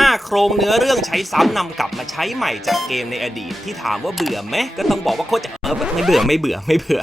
5 โครงเนื้อเรื่องใช้ซ้ำนำกลับมาใช้ใหม่จากเกมในอดีตที่ถามว่าเบื่อไหมก็ต้องบอกว่าโคตรจะเออไม่เบื่อไม่เบื่อไม่เบื่อ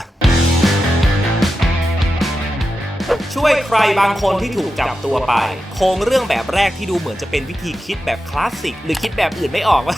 ช่วยใครบางคนที่ถูกจับตัวไป โครงเรื่องแบบแรกที่ดูเหมือนจะเป็นวิธีคิดแบบคลาสสิก หรือคิดแบบอื่นไม่ออกว่า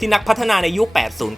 ที่นักพัฒนาในยุค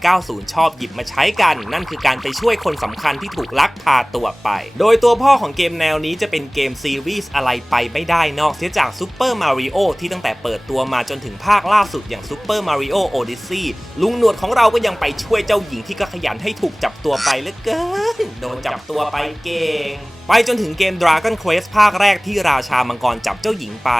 80-90 ชอบหยิบมาใช้กัน นั่นคือการไปช่วยคนสำคัญที่ถูกลักพาตัวไป โดยตัวพ่อของเกมแนวนี้จะเป็นเกมซีรีส์อะไรไปไม่ได้นอกเสียจากซูเปอร์มาริโอที่ตั้งแต่เปิดตัวมาจนถึงภาคล่าสุดอย่างซูเปอร์มาริโอโอดิซีลุงหนวดของเราก็ยังไปช่วยเจ้าหญิงที่ก็ขยันให้ถูกจับตัวไปเหลือเกิน โดนจับตัวไปเก่ง ไปจนถึงเกม Dragon Quest ภาคแรกที่ราชามังกรจับเจ้าหญิงไป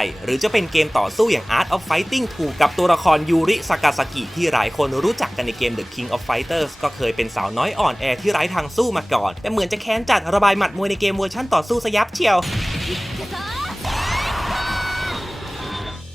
หรือจะเป็นเกมต่อสู้อย่าง Art of Fighting 2กับตัวละครยูริสากาซากิที่หลายคนรู้จักกันในเกม The King of Fighters ก็เคยเป็นสาวน้อยอ่อนแอที่ไร้ทางสู้มาก่อน แต่เหมือนจะแค้นจัดระบายหมัดมวยในเกมเวอร์ชั่นต่อสู้สยับเชียว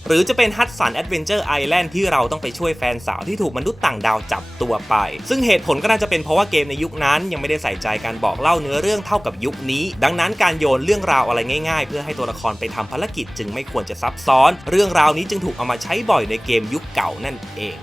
หรือจะเป็นฮัตสันแอดเวนเจอร์ไอแลนด์ที่เราต้องไปช่วยแฟนสาวที่ถูกมนุษย์ต่างดาวจับตัวไป ซึ่งเหตุผลก็น่าจะเป็นเพราะว่าเกมในยุคนั้น ยังไม่ได้ใส่ใจการบอกเล่าเนื้อเรื่องเท่ากับยุคนี้ ดังนั้นการโยนเรื่องราวอะไรง่ายๆ เพื่อให้ตัวละครไปทำภารกิจจึงไม่ควรจะซับซ้อน เรื่องราวนี้จึงถูกเอามาใช้บ่อยในเกมยุคเก่านั่นเอง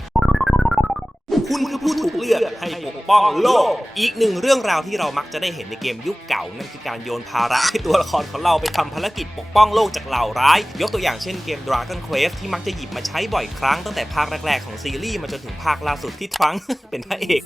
ผู้ถูกเลือกให้ปกป้องโลก อีกหนึ่งเรื่องราวที่เรามักจะได้เห็นในเกมยุคเก่านั่นคือการโยนภาระให้ตัวละครของเราไปทำภารกิจปกป้องโลกจากเหล่าร้าย ยกตัวอย่างเช่นเกม Dragon Quest ที่มักจะหยิบมาใช้บ่อยครั้งตั้งแต่ภาคแรกๆของซีรีส์มาจนถึงภาคล่าสุดที่ทรังเป็นพระเอก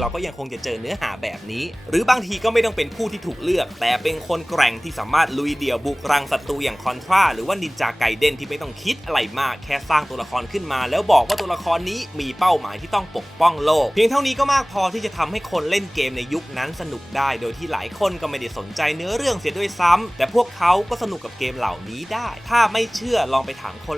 เราก็ยังคงจะเจอเนื้อหาแบบนี้ หรือบางทีก็ไม่ต้องเป็นผู้ที่ถูกเลือก แต่เป็นคนแกร่งที่สามารถลุยเดี่ยวบุกรังศัตรูอย่างคอนทราหรือว่านินจาไกเดนที่ไม่ต้องคิดอะไรมากแค่สร้างตัวละครขึ้นมา แล้วบอกว่าตัวละครนี้มีเป้าหมายที่ต้องปกป้องโลก เพียงเท่านี้ก็มากพอที่จะทำให้คนเล่นเกมในยุคนั้นสนุกได้ โดยที่หลายคนก็ไม่ได้สนใจเนื้อเรื่องเสียด้วยซ้ำแต่พวกเขาก็สนุกกับเกมเหล่านี้ได้ ถ้าไม่เชื่อลองไปถามคน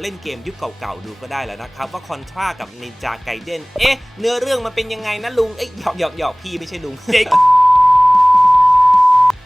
เล่นเกมยุคเก่าๆดูก็ได้แล้วนะครับว่าคอนทรากับนินจาไกเดนเอ๊ะเนื้อเรื่องมันเป็นยังไงนะลุงเอ๊ะหยอกหยอกหยอกพี่ไม่ใช่ลุงเด็ก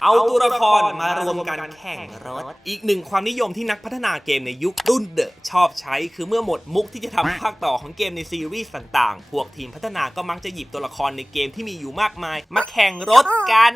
เอาตัวละครมารวมกันแข่งรถ อีกหนึ่งความนิยมที่นักพัฒนาเกมในยุครุ่นเดอะชอบใช้ คือเมื่อหมดมุกที่จะทำภาคต่อของเกมในซีรีส์ต่างๆ พวกทีมพัฒนาก็มักจะหยิบตัวละครในเกมที่มีอยู่มากมาย มาแข่งรถกัน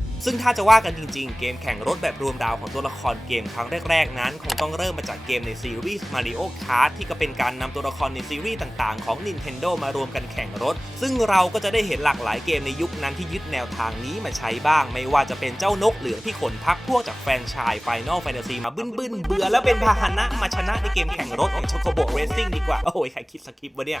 ซึ่งถ้าจะว่ากันจริงๆ เกมแข่งรถแบบรวมดาวของตัวละครเกมครั้งแรกๆ นั้น คงต้องเริ่มมาจากเกมในซีรีส์ Mario Kart ที่ก็เป็นการนำตัวละครในซีรีส์ต่างๆ ของ Nintendo มารวมกันแข่งรถ ซึ่งเราก็จะได้เห็นหลากหลายเกมในยุคนั้นที่ยึดแนวทางนี้มาใช้บ้าง ไม่ว่าจะเป็นเจ้านกเหลืองที่ขนพักพวกจากแฟรนไชาย Final Fantasy มาบึ้นบึ้นๆ เบื่อแล้วเป็นพาหนะมาชนะในเกมแข่งรถของ Chocobo Racing ดีกว่า โอ้ยใครคิดสคริปต์วะเนี่ย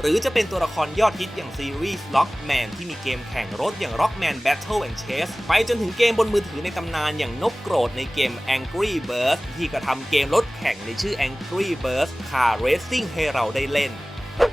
หรือจะเป็นตัวละครยอดฮิตอย่างซีรีส์ Rockman ที่มีเกมแข่งรถอย่าง Rockman Battle and Chase ไปจนถึงเกมบนมือถือในตำนานอย่างนกโกรธในเกม Angry Birds ที่กระทำเกมรถแข่งในชื่อ Angry Birds Car Racing ให้เราได้เล่น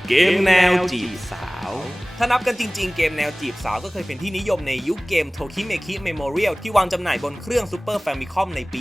เกมแนวจีบสาว ถ้านับกันจริงๆ เกมแนวจีบสาวก็เคยเป็นที่นิยมในยุคเกม Tokimeki Memorial ที่วางจำหน่ายบนเครื่อง Super Famicom ในปี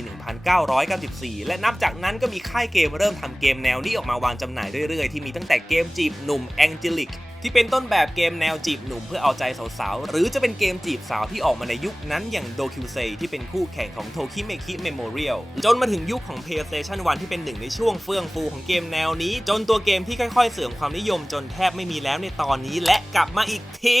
1994 และนับจากนั้นก็มีค่ายเกมเริ่มทำเกมแนวนี้ออกมาวางจำหน่ายเรื่อยๆ ที่มีตั้งแต่เกมจีบหนุ่ม Angelic ที่เป็นต้นแบบเกมแนวจีบหนุ่มเพื่อเอาใจสาวๆ หรือจะเป็นเกมจีบสาวที่ออกมาในยุคนั้นอย่าง Dokusei ที่เป็นคู่แข่งของ Tokimeki Memorial จนมาถึงยุคของ PlayStation 1 ที่เป็นหนึ่งในช่วงเฟื่องฟูของเกมแนวนี้ จนตัวเกมที่ค่อยๆ เสื่อมความนิยมจนแทบไม่มีแล้วในตอนนี้และกลับมาอีกที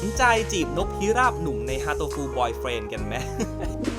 สนใจจีบนกพิราบหนุ่มใน h a t o f u Boyfriend กันไหม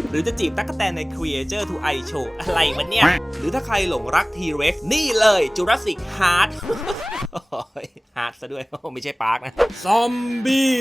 หรือจะจีบตั๊กแตนใน Creator to Eye Show อะไรวะเนี่ย หรือถ้าใครหลงรัก T-Rex นี่เลย Jurassic Heart ฮาร์ด ซะด้วย ไม่ใช่ปาร์กนะ ซอมบี้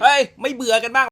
เฮ้ย ไม่เบื่อกันบ้าง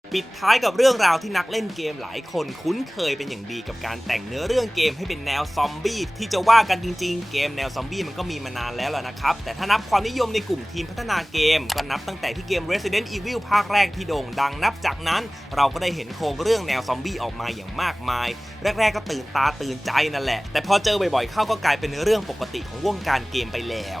ปิดท้ายกับเรื่องราวที่นักเล่นเกมหลายคนคุ้นเคยเป็นอย่างดีกับการแต่งเนื้อเรื่องเกมให้เป็นแนวซอมบี้ที่จะว่ากันจริงๆ เกมแนวซอมบี้มันก็มีมานานแล้วล่ะนะครับ แต่ถ้านับความนิยมในกลุ่มทีมพัฒนาเกม ก็นับตั้งแต่ที่เกม Resident Evil ภาคแรกที่โด่งดังนับจากนั้น เราก็ได้เห็นโครงเรื่องแนวซอมบี้ออกมาอย่างมากมาย แรก ๆ ก็ตื่นตาตื่นใจนั่นแหละ แต่พอเจอบ่อยๆเข้าก็กลายเป็นเรื่องปกติของวงการเกมไปแล้ว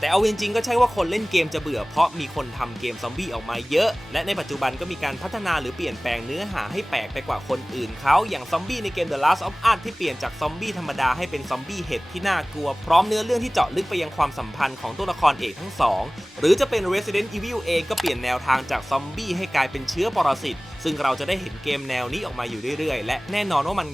แต่เอาจริงๆก็ใช่ว่าคนเล่นเกมจะเบื่อเพราะมีคนทำเกมซอมบี้ออกมาเยอะ และในปัจจุบันก็มีการพัฒนาหรือเปลี่ยนแปลงเนื้อหาให้แปลกไปกว่าคนอื่นเขาอย่างซอมบี้ในเกม The Last of Us ที่เปลี่ยนจากซอมบี้ธรรมดาให้เป็นซอมบี้เห็ดที่น่ากลัว พร้อมเนื้อเรื่องที่เจาะลึกไปยังความสัมพันธ์ของตัวละครเอกทั้งสอง หรือจะเป็น Resident Evil เองก็เปลี่ยนแนวทางจากซอมบี้ให้กลายเป็นเชื้อปรสิต ซึ่งเราจะได้เห็นเกมแนวนี้ออกมาอยู่เรื่อยๆ และแน่นอนว่ามัน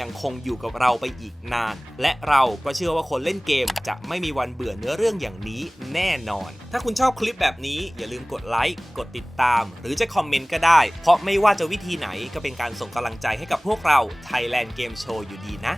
ยังคงอยู่กับเราไปอีกนาน และเราก็เชื่อว่าคนเล่นเกมจะไม่มีวันเบื่อเนื้อเรื่องอย่างนี้แน่นอน ถ้าคุณชอบคลิปแบบนี้อย่าลืมกดไลค์ กดติดตาม หรือจะคอมเมนต์ก็ได้ เพราะไม่ว่าจะวิธีไหนก็เป็นการส่งกำลังใจให้กับพวกเรา Thailand Game Show อยู่ดีนะ